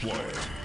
Play.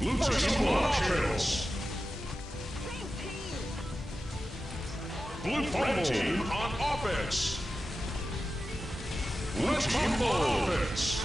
Blue team on offense. Blue red team on offense. Blue team on offense.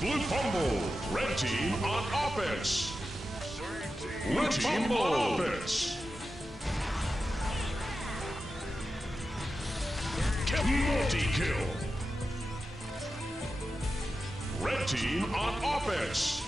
Blue fumble. Red team on offense. Red team on Red team on offense.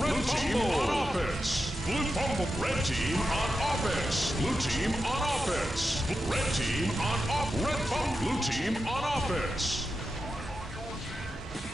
Red team on offense. Blue fumble. Red team on offense. Blue team on offense. Red team on off. Red fumble. Blue team on offense.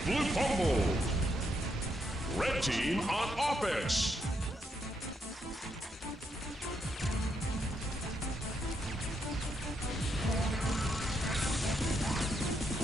Blue fumble. Red team on offense.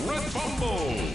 Red fumble.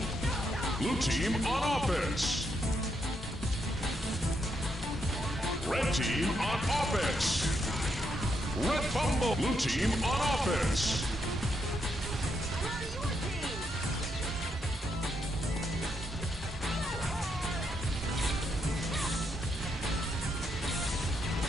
Blue team on offense. Red team on offense. Red fumble. Blue team on offense.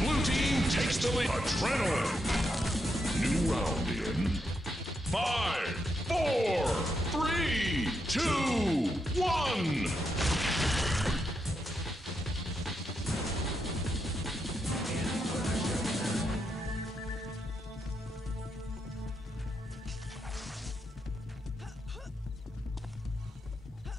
Blue team takes the lead. Adrenaline. New round in. Five, four, three, two, one.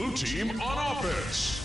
Blue team on offense.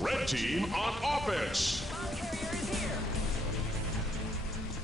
Red team on offense.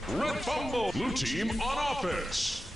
Red fumble. Blue team on offense.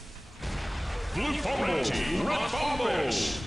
Blue fumble. Red team on offense.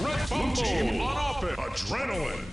Red fumble. Blue team on offense. Adrenaline.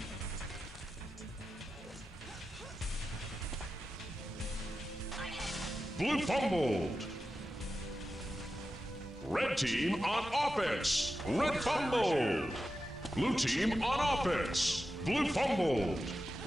Blue fumbled. Red team on offense. Red fumbled. Blue team on offense. Blue fumbled.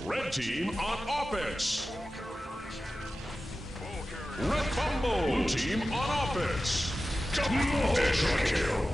Red team on offense. Red fumble. Blue team on offense. Double kill.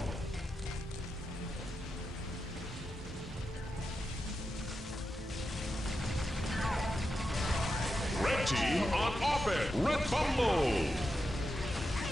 Red team on offense. Red fumble.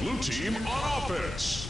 Blue team on offense.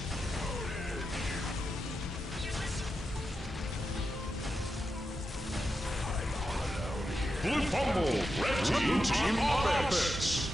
Blue fumble. Red team, team on offense.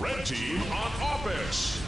Red team on offense.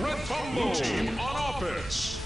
Red fumble. Blue team on offense.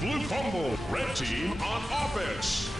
Blue fumble. Red team on offense.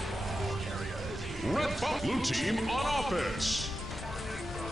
Red fumble. Blue team on offense.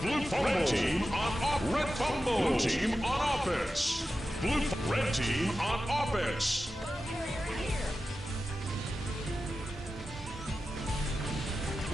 Blue fumble. Red team on off. Red fumble. Blue team on offense. Blue red team on offense.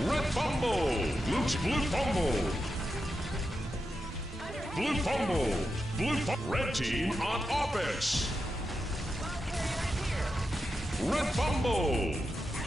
Red fumble. Blue blue fumble. Blue fumble. Blue fu- red team on offense. Red fumble.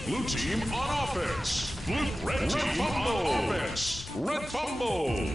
Blue team on offense. Blue red team on offense. Red fumble.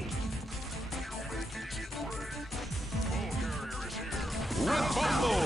Red fumble.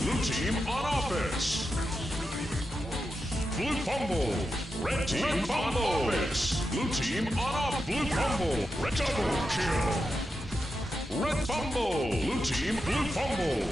Blue team on offense. Blue fumble. Red team on offense. Blue team on off. Blue fumble. Red double kill. Red fumble. Blue team. Blue fumble.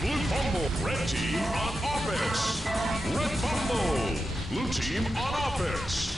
Blue fumble. Red team on offense. Red fumble. Blue team on offense.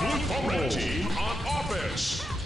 Blue team on offense.